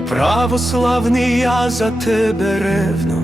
православний я за тебе ревно,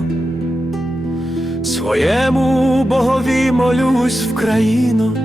своєму богові молюсь в країну,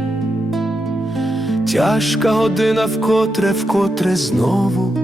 тяжка година вкотре, вкотре знову,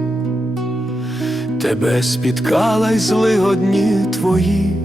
тебе спіткала й злигодні твої,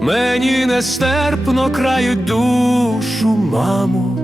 мені нестерпно крають душу, мамо,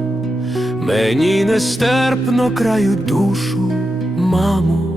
мені нестерпно крають душу, мамо.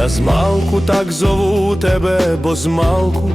Я змалку так зову тебе, бо змалку.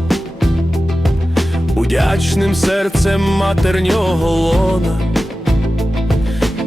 Удячним серцем матернього лона.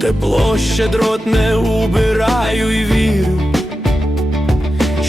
Тепло щедротне убираю і вірю,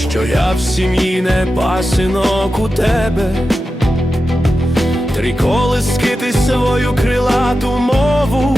що я в сім'ї не пасинок у тебе, Три колиски ти свою крилату мову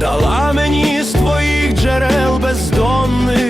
дала мені з твоїх джерел бездонних.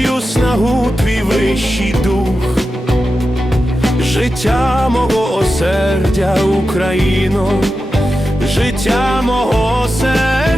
П'ю снагу твій вищий дух, життя мого осердя, Україно, життя мого сердя,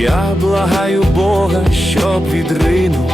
Я благаю Бога, щоб відринув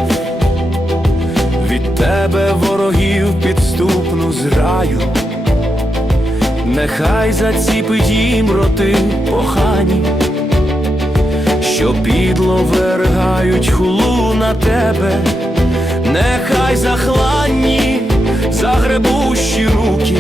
від тебе ворогів підступну зраю, нехай заціпить їм роти похані, що підло вергають хулу на тебе, нехай захланні загребущі руки,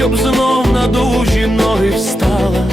щоб знов на дужі ноги встала,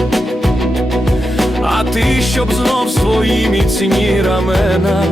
а ти, щоб знов свої міцні рамена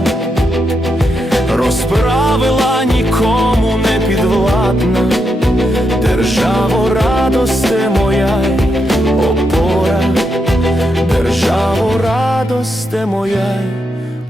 розправила нікому не підвладна, державо радосте моя опора, державо радосте моя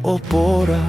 опора.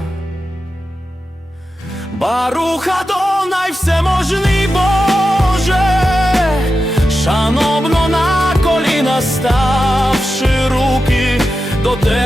Баруха Донай, всеможний Боже,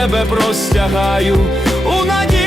тебе простягаю. У надії,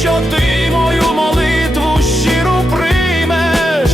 що ти мою молитву щиру приймеш,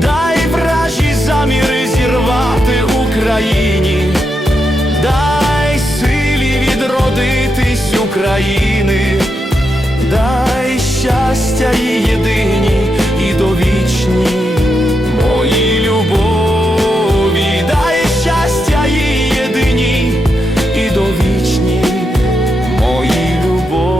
дай вражі заміри зірвати Україні, дай силі відродитись України. Дай щастя її